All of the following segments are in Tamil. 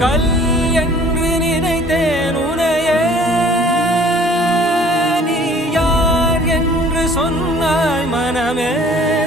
கல் என்று நினைத்தேன் உனையே. நீ யார் என்று சொன்னாய் மனமே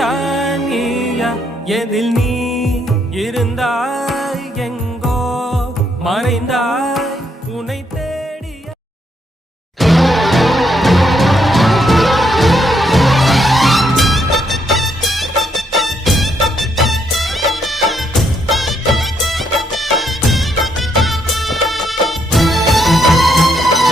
தான் நீயா எதில் நீ இருந்தாய் எங்கோ மறைந்தாய் உனைத்தே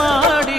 ಮಾಡಿ